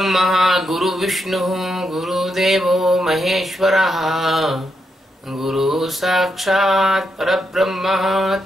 ब्रह्मा गुरु विष्णु गुरुदेवो महेश्वरः। गुरु साक्षात् परब्रह्म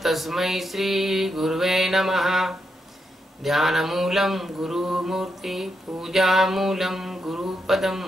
तस्मै श्री गुरुवे नमः। ध्यानमूलं गुरुमूर्ति पूजामूलं गुरुपदम्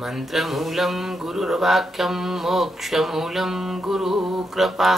मन्त्रमूलं गुरुर्वाक्यं, मोक्षमूलं गुरुकृपा।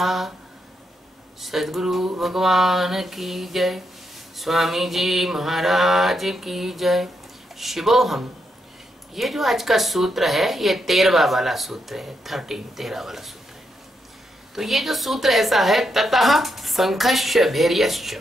सदगुरु भगवान की जय स्वामी जी महाराज की जय। शिवो हम ये जो आज का सूत्र है, ये तेरवा वाला सूत्र है थर्टीन तेरह वाला सूत्र है। तो ये जो सूत्र ऐसा है, ततः संघर्ष भैर्यश्च।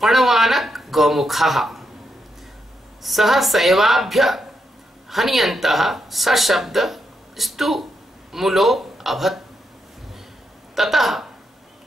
पणवानक गौमुखा। सह सैवाभ्य हनियंत सशब्द स्तु मूलो अभत। ततः,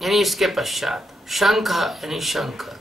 यानी इसके पश्चात, शंख, यानी शंख,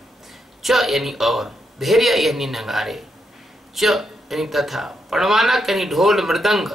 च यानी और। धैर्य यानी नगारे च यानी तथा पणवानक यानी ढोल मृदंग।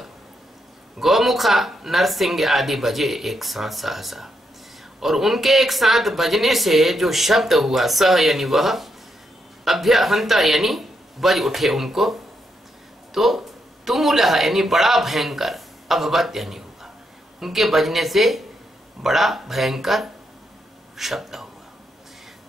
गौमुखा नरसिंह आदि बजे एक साथ सहसा। और उनके एक साथ बजने से जो शब्द हुआ सह यानी वह, अभ्यहंता यानी बज उठे उनको। तो तुमुल यानी बड़ा भयंकर अभवत यानी हुआ। उनके बजने से बड़ा भयंकर शब्द हुआ।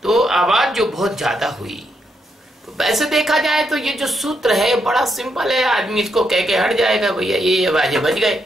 तो आवाज़ जो बहुत ज़्यादा हुई। तो वैसे देखा जाए तो ये जो सूत्र है बड़ा सिंपल है। आदमी इसको कह के हट जाएगा, भैया, ये ये बाजे बज गए।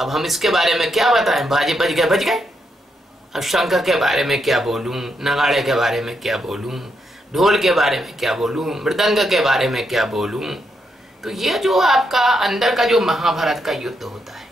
अब हम इसके बारे में क्या बताएँ? बाजे बज गए बज गए। अब शंख के बारे में क्या बोलूँ? नगाड़े के बारे में क्या बोलूँ? ढोल के बारे में क्या बोलूँ? मृदंग के बारे में क्या बोलूँ? तो ये जो आपका अंदर का जो महाभारत का युद्ध होता है,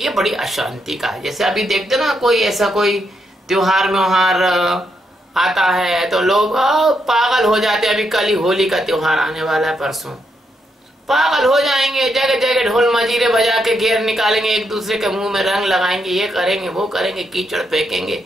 ये बड़ी अशांति का है। जैसे अभी देखते ना, कोई ऐसा कोई त्योहार म्योहार आता है तो लोग पागल हो जाते अभी कल ही होली का त्योहार आने वाला है, परसों। पागल हो जाएँगे जगह जगह ढोल मजीरे बजा के घेर निकालेंगे, एक दूसरे के मुँह में रंग लगाएँगे, ये करेंगे, वो करेंगे, कीचड़ फेंकेंगे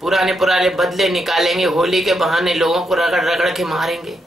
पुराने पुराने बदले निकालेंगे, होली के बहाने लोगों को रगड़ रगड़ के मारेंगे।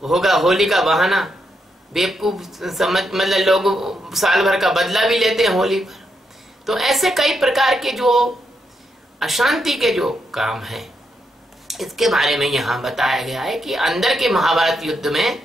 होगा होली का बहाना। बेवकूफ़ समझ मतलब लोग साल भर का बदला भी लेते हैं होली पर। तो ऐसे कई प्रकार के जो अशांति के जो काम है इसके बारे में यहाँ बताया गया है कि अंदर के महाभारत युद्ध में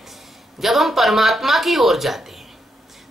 जब हम परमात्मा की ओर जाते हैं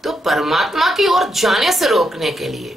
तो परमात्मा की ओर जाने से रोकने के लिए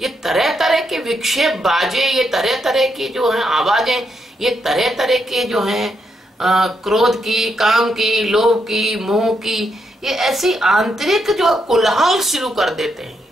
ये तरह तरह के विक्षेप बाजे, ये तरह तरह की जो है आवाज़ें, ये तरह तरह के जो है क्रोध की, काम की, लोभ की, मोह की, ये ऐसी आंतरिक जो कोलाहल शुरू कर देते हैं।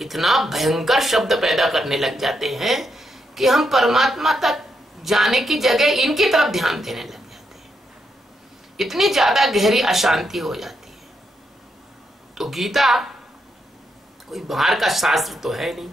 इतना भयंकर शब्द पैदा करने लग जाते हैं कि हम परमात्मा तक जाने की जगह इनकी तरफ़ ध्यान देने लग जाते हैं। इतनी ज़्यादा गहरी अशांति हो जाती है। तो गीता, कोई बाहर का शास्त्र तो है नहीं।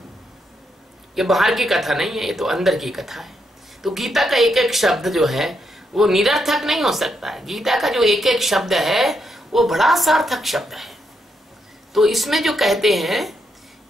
ये बाहर की कथा नहीं है, ये तो अंदर की कथा है। तो गीता का एक एक शब्द जो है, वो निरर्थक नहीं हो सकता है। गीता का जो एक एक शब्द है, वो बड़ा सार्थक शब्द है। तो इसमें जो कहते हैं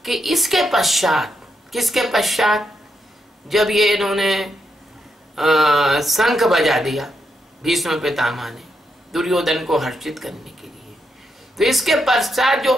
कि इसके पश्चात, किसके पश्चात? जब ये इन्होंने शंख बजा दिया भीष्म पितामह ने दुर्योधन को हर्षित करने के लिए। तो इसके पश्चात जो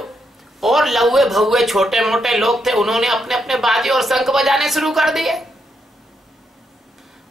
और लहुए भहुए छोटे मोटे लोग थे, उन्होंने अपने अपने बाजे और शंख बजाने शुरू कर दिए।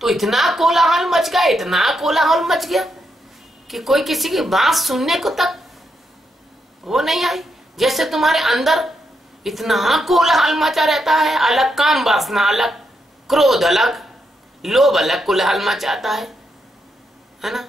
तो इतना कोलाहल मच गया, इतना कोलाहल मच गया कि कोई किसी की बात सुनने को तक वो नहीं आई। जैसे तुम्हारे अंदर इतना कोलाहल मचा रहता है, अलग काम वासना अलग, क्रोध अलग। लोभ अलग कोलाहल मचाता है है ना?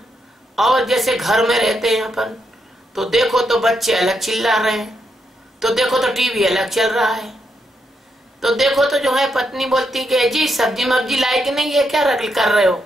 और जैसे घर में रहते हैं अपन तो देखो तो बच्चे अलग चिल्ला रहे हैं तो देखो तो टीवी अलग चल रहा है तो देखो तो जो है पत्नी बोलती कि जी सब्ज़ी मब्जी लाए कि नहीं ये क्या रगल कर रहे हो?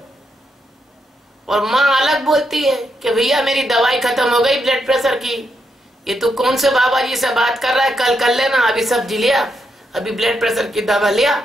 और माँ अलग बोलती है कि भैया मेरी दवाई खत्म हो गई ब्लड प्रेशर की। ये तू कौन से बाबा जी से बात कर रहा है? कल कर लेना, अभी सब्ज़ी लिया, अभी ब्लड प्रेशर की दवा लिया।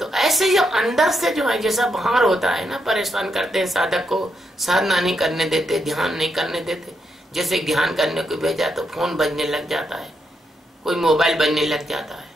तो ऐसे ही अंदर से जो है, जैसा बाहर होता है ना, परेशान करते हैं, साधक को साधना नहीं करने देते, ध्यान नहीं करने देते। जैसे ध्यान करने को भेजा तो फ़ोन बजने लग जाता है, कोई मोबाइल बजने लग जाता है।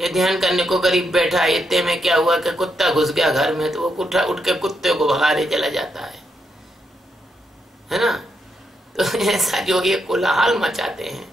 ये ध्यान करने को गरीब बैठा है, इतने में क्या हुआ कि कुत्ता घुस गया घर में तो वो उठा, उठ के कुत्ते को भगाने चला जाता है। है ना? तो ऐसा जो ये कोलाहल मचाते हैं,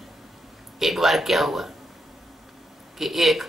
एक बार क्या हुआ कि एक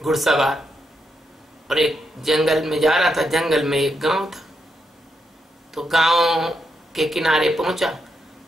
घुड़सवार और एक जंगल में जा रहा था, जंगल में एक गाँव था। तो गाँव के किनारे पहुँचा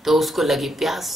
तो उसको लगी प्यास,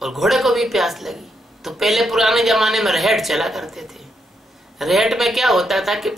और घोड़े को भी प्यास लगी। तो पहले पुराने जमाने में रेहट चला करते थे। रेहट में क्या होता था कि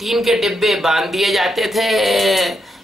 टीन के डिब्बे बाँध दिए जाते थे,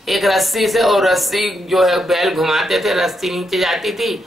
एक रस्सी से, और रस्सी जो है, बैल घुमाते थे, रस्सी नीचे जाती थी,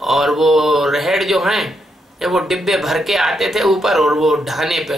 और वो रहेड़ जो हैं वो डिब्बे भर के आते थे ऊपर, और वो ढाने पे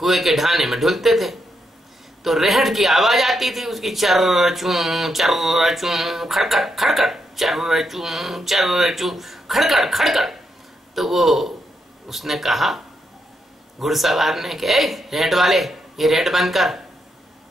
कुएँ के ढाने में ढुलते थे। तो रेहड़ की आवाज़ आती थी, उसकी चर चू चर चू खड़कट खड़कट चर चू चर चू खड़कट खड़कट तो वो, उसने कहा, घुड़सवार ने कि रेड वाले, ये रेड बंद कर।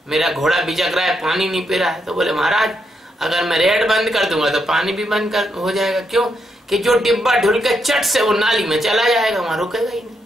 मेरा घोड़ा बिजक रहा है, पानी नहीं पी रहा है। तो बोले, महाराज, अगर मैं रेड बंद कर दूँगा तो पानी भी बंद कर, हो जाएगा। क्यों? कि जो डिब्बा ढुल के चट से वो नाली में चला जाएगा, वहाँ रुकेगा ही नहीं।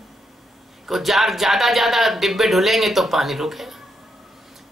को जार ज़्यादा ज़्यादा डिब्बे ढुलेंगे तो पानी रुकेगा।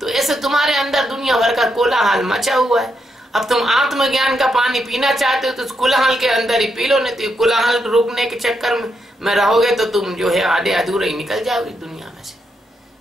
तो ऐसे तुम्हारे अंदर दुनिया भर का कोलाहल मचा हुआ है। अब तुम आत्मज्ञान का पानी पीना चाहते हो तो कोलाहल के अंदर ही पी लो नहीं तो कोलाहल रुकने के चक्कर में, रहोगे तो तुम जो है आधे अधूरे ही निकल जाओगे दुनिया में से।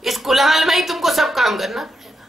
इस कोलाहल में ही तुमको सब काम करना पड़ेगा।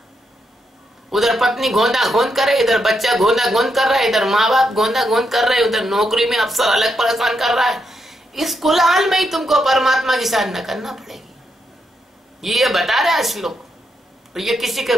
उधर पत्नी गोंदा गोंद करे इधर बच्चा गोंदा गोंद कर रहा है इधर माँ बाप गोंदा गोंद कर रहे हैं उधर नौकरी में अफसर अलग परेशान कर रहा है। इस कुलाल में ही तुमको परमात्मा की साधना करना पड़ेगी। ये ये बता रहा है श्लोक और ये किसी के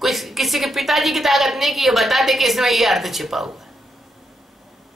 कोई किसी के पिताजी की ताकत नहीं कि ये बता दे कि इसमें ये अर्थ छिपा हुआ है।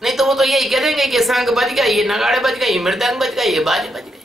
नहीं तो वो तो यही कह देंगे कि संग बच गया, ये नगाड़े बच गए, ये मृदंग बच गए, ये बाजे बच गए।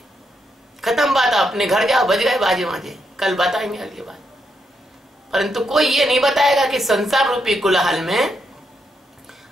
खत्म बात अपने घर जाओ, बज गए बाजे बाजे कल बताएँगे अगली बात। परंतु कोई ये नहीं बताएगा कि संसार रूपी कुलहल में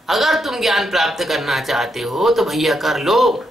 अगर तुम ज्ञान प्राप्त करना चाहते हो तो भैया कर लो।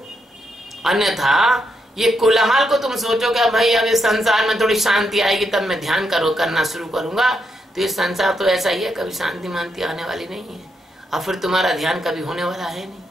अन्यथा ये कुलहाल को तुम सोचो कि भाई अगर संसार में थोड़ी शांति आएगी, तब मैं ध्यान करो, करना शुरू करूँगा। तो ये संसार तो ऐसा ही है, कभी शांति मानती आने वाली नहीं है। और फिर तुम्हारा ध्यान कभी होने वाला है नहीं।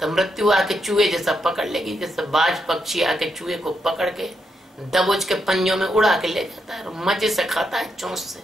तो मृत्यु आके चूहे जैसा पकड़ लेगी, जैसे बाज पक्षी आके चूहे को पकड़ के दबोच के पंजों में उड़ा के ले जाता है और मज़े से खाता है चौंस से।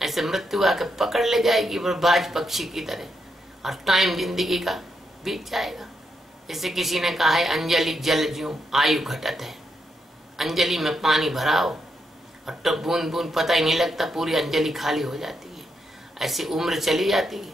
ऐसे मृत्यु आके पकड़ ले जाएगी बाज पक्षी की तरह और टाइम ज़िंदगी का बीत जाएगा। जैसे किसी ने कहा है, अंजलि जल ज्यो आयु घटत है। अंजलि में पानी भराओ, और तब बूंद बूंद पता ही नहीं लगता, पूरी अंजलि खाली हो जाती है। ऐसी उम्र चली जाती है।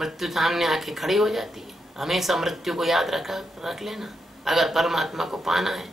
मृत्यु सामने आके खड़ी हो जाती है। हमेशा मृत्यु को याद रखा, रख लेना। अगर परमात्मा को पाना है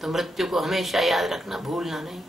तो मृत्यु को हमेशा याद रखना, भूलना नहीं।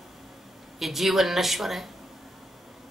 ये जीवन नश्वर है।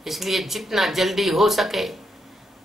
इसलिए जितना जल्दी हो सके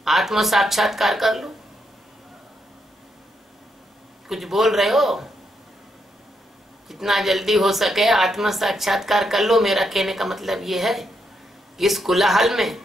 आत्म साक्षात्कार कर लो। कुछ बोल रहे हो? जितना जल्दी हो सके आत्म साक्षात्कार कर लो, मेरा कहने का मतलब ये है, इस कुलाहल में,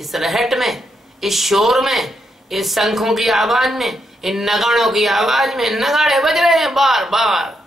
इस रहट में, इस शोर में, इस शंखों की आवाज़ में, इन नगाड़ों की आवाज़ में, नगाड़े बज रहे हैं बार बार।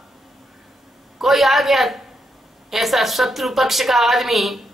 कोई आ गया ऐसा शत्रु पक्ष का आदमी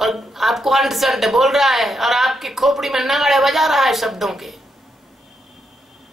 और आपको अंट संट बोल रहा है और आपकी खोपड़ी में नगाड़े बजा रहा है शब्दों के?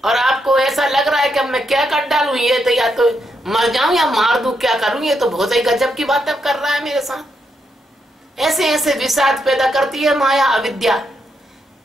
और आपको ऐसा लग रहा है कि मैं क्या कर डालू? ये तो या तो मर जाऊँ या मार दू, क्या करूँ? ये तो बहुत ही गजब की बात अब कर रहा है मेरे साथ। ऐसे ऐसे विषाद पैदा करती है माया अविद्या।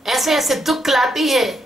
ऐसे ऐसे दुख लाती है।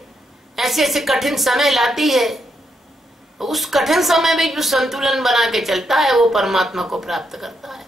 ऐसे ऐसे कठिन समय लाती है। उस कठिन समय में जो संतुलन बना के चलता है, वो परमात्मा को प्राप्त करता है।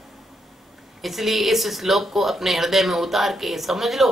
इसलिए इस श्लोक को अपने हृदय में उतार के समझ लो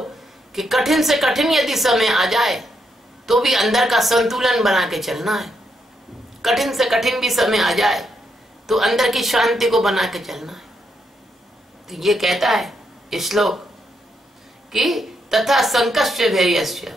कि कठिन से कठिन यदि समय आ जाए तो भी अंदर का संतुलन बना के चलना है। कठिन से कठिन भी समय आ जाए तो अंदर की शांति को बना के चलना है। तो ये कहता है श्लोक कि तथा संकष्ट धैर्य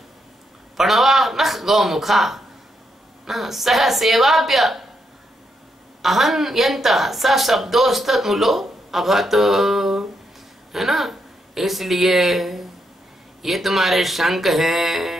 प्रणवा न गौमुखा सह सेवाप्य अहन स शब्दोस्त मूलो अभत। है ना? इसलिए ये तुम्हारे शंक हैं।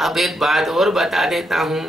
अब एक बात और बता देता हूँ।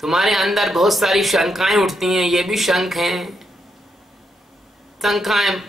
तुम्हारे अंदर बहुत सारी शंकाएँ उठती हैं, ये भी शंख हैं। शंकाएँ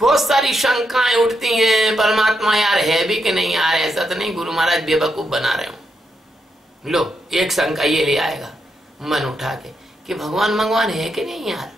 बहुत सारी शंकाएँ उठती हैं, परमात्मा यार है भी कि नहीं यार, ऐसा तो नहीं, गुरु महाराज बेवकूफ़ बना रहे हो। लो, एक शंका ये ले आएगा, मन उठा के, कि भगवान भगवान है कि नहीं यार?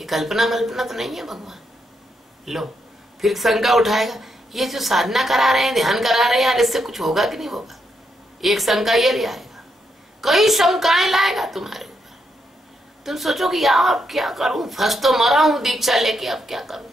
ये कल्पना मल्पना तो नहीं है भगवान। लो, फिर शंका उठाएगा, ये जो साधना करा रहे हैं, ध्यान करा रहे हैं यार, इससे कुछ होगा कि नहीं होगा? एक शंका ये ले आएगा। कई शंकाएँ लाएगा तुम्हारे ऊपर। तुम सोचो कि यार अब क्या करूँ? फंस तो मरा हूँ दीक्षा लेके अब क्या करूँ?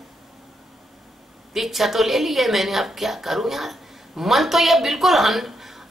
दीक्षा तो ले ली है मैंने अब क्या करूँ यार? मन तो ये बिल्कुल हन,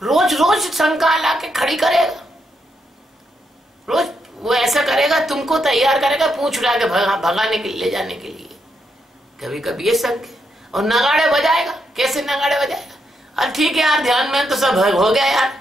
रोज रोज शंका ला के खड़ी करेगा। रोज वो ऐसा करेगा तुमको तैयार करेगा पूछ उड़ा के भगा, भगाने के ले जाने के लिए। कभी कभी ये संग और नगाड़े बजाएगा। कैसे नगाड़े बजाएगा? अरे ठीक है यार, ध्यान में तो सब हो गया यार।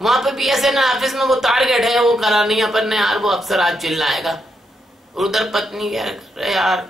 वहाँ पे एन ऑफ़िस में वो टारगेट है, वो करानी अपन ने यार, वो अफसर आज चिल्लाएगा। उधर पत्नी कह रहे यार,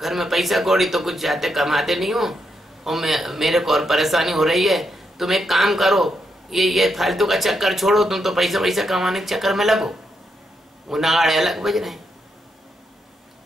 घर में पैसा कौड़ी तो कुछ जाते कमाते नहीं हो। और मैं, मेरे को और परेशानी हो रही है। तुम एक काम करो, ये ये फालतू का चक्कर छोड़ो, तुम तो पैसा पैसा कमाने के चक्कर में लगो। वो नगाड़े अलग बज रहे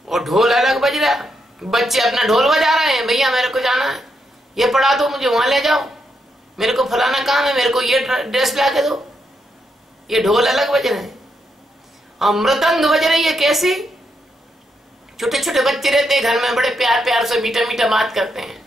और ढोल अलग बज रहा बच्चे अपना ढोल बजा रहे हैं, भैया मेरे को जाना है। ये पढ़ा दो मुझे, वहाँ ले जाओ। मेरे को फलाना काम है, मेरे को ये ड्रेस ला के दो। ये ढोल अलग बज रहे हैं। और मृदंग बज रही है कैसी? छोटे छोटे बच्चे रहते हैं, घर में बड़े प्यार प्यार से मीठा मीठा बात करते हैं।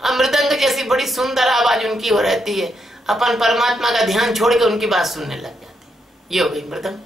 और मृदंग जैसी बड़ी सुंदर आवाज़ उनकी हो रहती है। अपन परमात्मा का ध्यान छोड़ के उनकी बात सुनने लग जाती हैं। ये हो गई मृदंग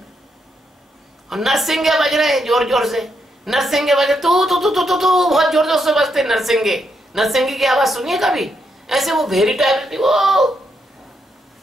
और नरसिंह बज रहे हैं ज़ोर ज़ोर से। नरसिंह बज तू तू तू तू तू तू, बहुत ज़ोर ज़ोर से बजते नरसिंह नरसिंह की आवाज़ सुनिए कभी? ऐसे वो भेरी टाइप वो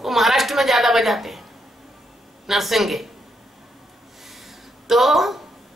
वो महाराष्ट्र में ज़्यादा बजाते हैं नरसिंगे तो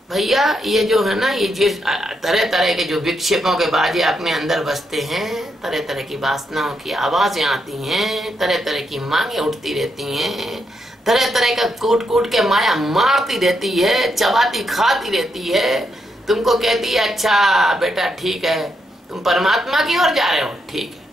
भैया, ये जो है ना, ये जिस तरह तरह के जो विक्षेपों के बाजे अपने अंदर बसते हैं तरह तरह की वासनाओं की आवाज़ें आती हैं तरह तरह की मांगे उठती रहती हैं तरह तरह का कूट कूट के माया मारती रहती है, चबाती, खाती रहती है, तुमको कहती है अच्छा बेटा, ठीक है, तुम परमात्मा की ओर जा रहे हो, ठीक है।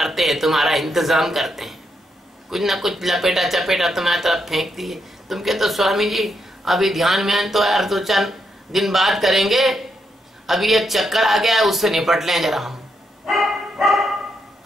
करते हैं, तुम्हारा इंतज़ाम करते हैं। कुछ ना कुछ लपेटा चपेटा तुम्हारी तरफ़ फेंकती है तुम कहते तो स्वामी जी, अभी ध्यान में तो यार दो चार दिन बाद करेंगे। अभी एक चक्कर आ गया है, उससे निपट लें जरा हम।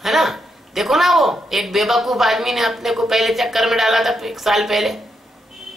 है ना? देखो ना वो, एक बेवकूफ़ आदमी ने अपने को पहले चक्कर में डाला था, एक साल पहले।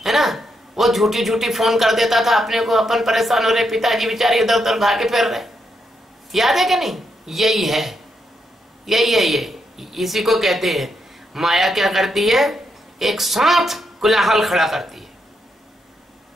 है ना? वो झूठी झूठी फ़ोन कर देता था, अपने को अपन परेशान हो रहे, पिताजी बेचारे इधर उधर भागे फिर रहे। याद है कि नहीं? यही है। यही है ये। इसी को कहते हैं। माया क्या करती है? एक साथ कुलाहल खड़ा करती है।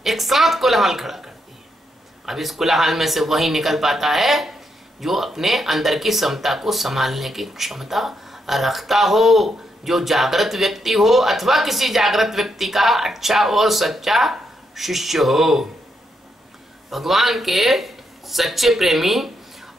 एक साथ कोलाहल खड़ा करती है। अब इस कुलाहल में से वही निकल पाता है जो अपने अंदर की क्षमता को संभालने की क्षमता रखता हो, जो जागृत व्यक्ति हो अथवा किसी जागृत व्यक्ति का अच्छा और सच्चा शिष्य हो। भगवान के सच्चे प्रेमी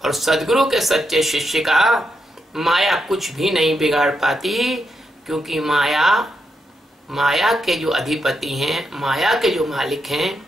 और सदगुरु के सच्चे शिष्य का माया कुछ भी नहीं बिगाड़ पाती, क्योंकि माया माया के जो अधिपति हैं, माया के जो मालिक हैं,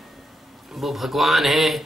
वो भगवान है।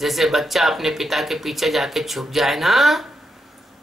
जैसे बच्चा अपने पिता के पीछे जाके छुप जाए ना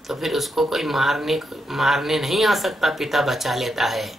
तो फिर उसको कोई मारने मारने नहीं आ सकता, पिता बचा लेता है।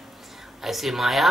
ऐसी माया,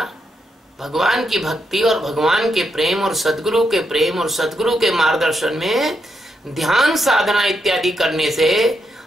भगवान की भक्ति और भगवान के प्रेम और सदगुरु के प्रेम और सदगुरु के मार्गदर्शन में ध्यान साधना इत्यादि करने से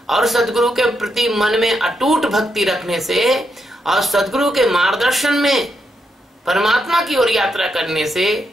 और सदगुरु के प्रति मन में अटूट भक्ति रखने से और सदगुरु के मार्गदर्शन में परमात्मा की ओर यात्रा करने से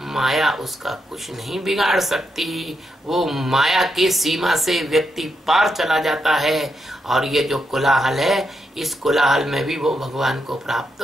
माया उसका कुछ नहीं बिगाड़ सकती। वो माया की सीमा से व्यक्ति पार चला जाता है और ये जो कोलाहल है, इस कोलाहल में भी वो भगवान को प्राप्त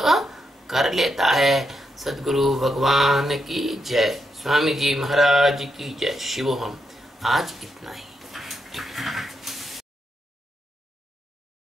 कर लेता है। सदगुरु भगवान की जय। स्वामी जी महाराज की जय। शिवोहम। आज इतना ही।